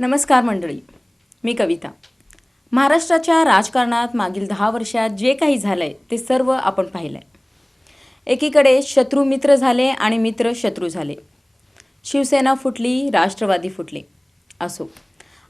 नमस्कार मंडळी मी कविता. महाराष्ट्राच्या राजकारणात मागील दहा वर्षात जे काही झालं आहे ते सर्व आपण पाहिलं आहे एकीकडे शत्रू मित्र झाले आणि मित्र शत्रू झाले. शिवसेना फुटली राष्ट्रवादी फुटले. असो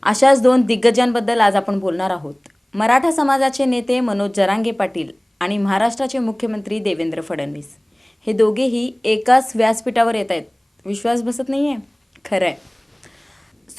अशाच दोन दिग्गजांबद्दल आज आपण बोलणार आहोत. मराठा समाजाचे नेते मनोज जरांगे पाटील आणि महाराष्ट्राचे मुख्यमंत्री देवेंद्र फडणवीस. हे दोघेही एकाच व्यासपीठावर येत आहेत विश्वास बसत नाही आहे खरं आहे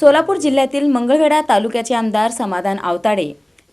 सोलापूर जिल्ह्यातील मंगळवेढा तालुक्याचे आमदार समाधान आवताडे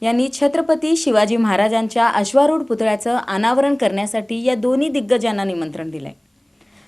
यांनी छत्रपती शिवाजी महाराजांच्या अश्वारूढ पुतळ्याचं अनावरण करण्यासाठी या दोन्ही दिग्गजांना निमंत्रण दिलंय.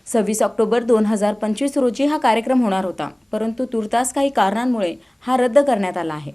सव्वीस ऑक्टोबर दोन हजार पंचवीस रोजी हा कार्यक्रम होणार होता परंतु तुर्तास काही कारणांमुळे हा रद्द करण्यात आला आहे.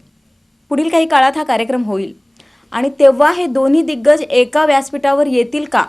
पुढील काही काळात हा कार्यक्रम होईल. आणि तेव्हा हे दोन्ही दिग्गज एका व्यासपीठावर येतील का?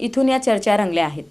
इथून या चर्चा रंगल्या आहेत.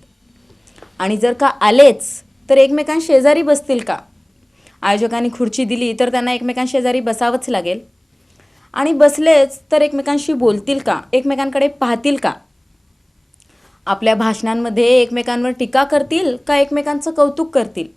आणि जर का आलेच तर एकमेकांशेजारी बसतील का? आयोजकांनी खुर्ची दिली तर त्यांना एकमेकांशेजारी बसावंच लागेल. आणि बसलेच तर एकमेकांशी बोलतील का? एकमेकांकडे पाहतील का? आपल्या भाषणांमध्ये एकमेकांवर टीका करतील का एकमेकांचं कौतुक करतील?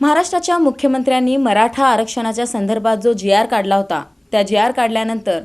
महाराष्ट्राच्या मुख्यमंत्र्यांनी मराठा आरक्षणाच्या संदर्भात जो जी आर काढला होता त्या जी आर काढल्यानंतर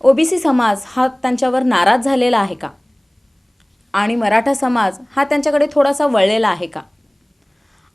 ओबीसी समाज हा त्यांच्यावर नाराज झालेला आहे का? आणि मराठा समाज हा त्यांच्याकडे थोडासा वळलेला आहे का?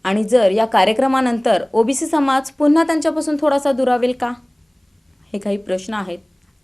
आणि जर या कार्यक्रमानंतर ओबीसी समाज पुन्हा त्यांच्यापासून थोडासा दुरावेल का? हे काही प्रश्न आहेत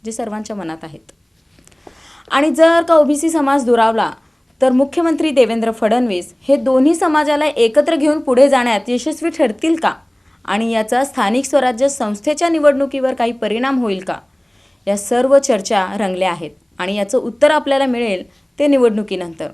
जे सर्वांच्या मनात आहेत. आणि जर का ओबीसी समाज दुरावला तर मुख्यमंत्री देवेंद्र फडणवीस हे दोन्ही समाजाला एकत्र घेऊन पुढे जाण्यात यशस्वी ठरतील का? आणि याचा स्थानिक स्वराज्य संस्थेच्या निवडणुकीवर काही परिणाम होईल का? या सर्व चर्चा रंगल्या आहेत आणि याचं उत्तर आपल्याला मिळेल ते निवडणुकीनंतर.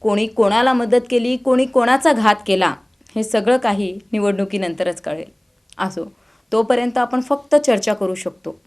कोणी कोणाला मदत केली कोणी कोणाचा घात केला हे सगळं काही निवडणुकीनंतरच कळेल. असो तोपर्यंत आपण फक्त चर्चा करू शकतो.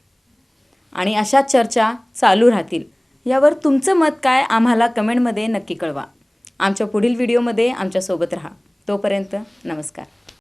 आणि अशा चर्चा चालू राहतील. यावर तुमचं मत काय आम्हाला कमेंटमध्ये नक्की कळवा. आमच्या पुढील व्हिडिओमध्ये आमच्यासोबत राहा. तोपर्यंत नमस्कार.